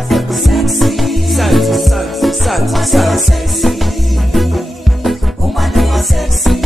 Sexy, sexy, sexy, sexy. Umani wa sexy,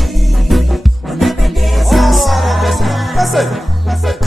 unapendeza sana.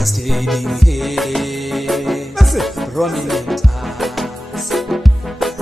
Steady head, prominent eyes,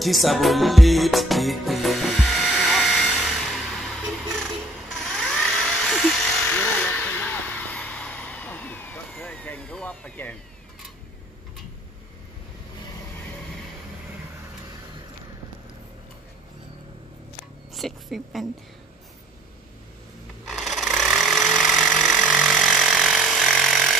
kissable lips. Got to again, go up again. Sexy pen.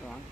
Go on.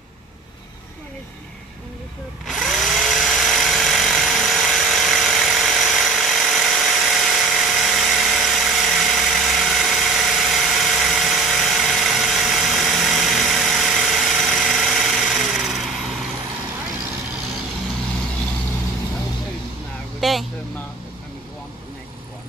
Now we're There. going to mark it and go on to the next one.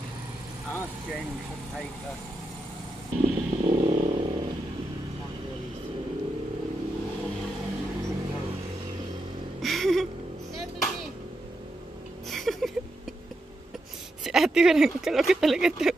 Ask James to take a Si ate ko lang kaloka talaga to.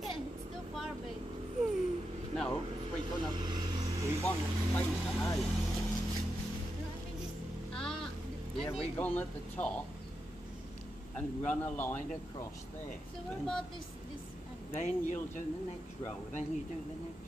It's too far, babe. No, we're gonna we want a space to hide. No, I think it's, ah, Yeah, we're going at the top and run a line across there. so what Then- about this, this, uh, Then you'll do the next row. Then you do the next.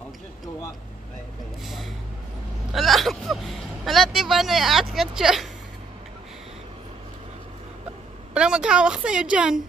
I'll just go up there. there. Wala po. Wala, diba na yung akat siya. Walang maghawak sa'yo dyan.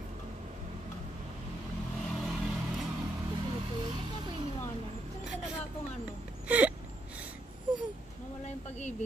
All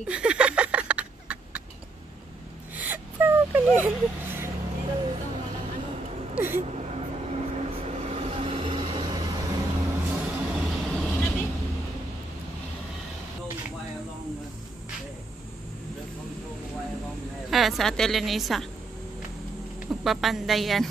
the way along there. Ah, sa ate Lenisa. Magpapanday yan.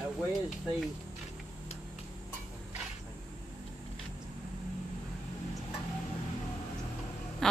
Now where's the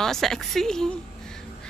Oh, sexy.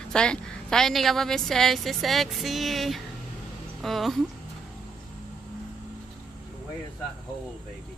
Say, say ni ka pa sexy, sexy. Oh. where's that hole, baby?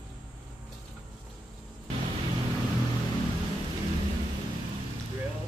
Drill.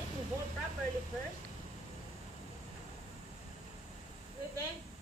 It will hold properly first. Wait, babe.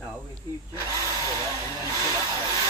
No, if you just pull it and then pull it out.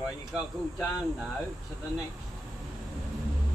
Right, you got to go down now to the next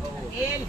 hole. In.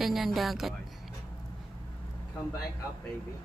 Yan yung dagat. Come back up, baby.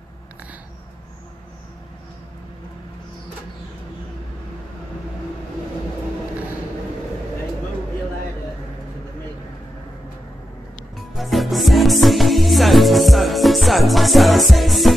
Sexy, sexy, sexy, sexy, sexy.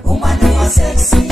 Uma neva sexy,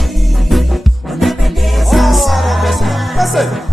unapendeza sana.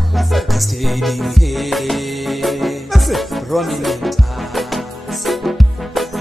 Cascading head, prominent.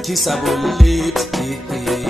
Kissable lips.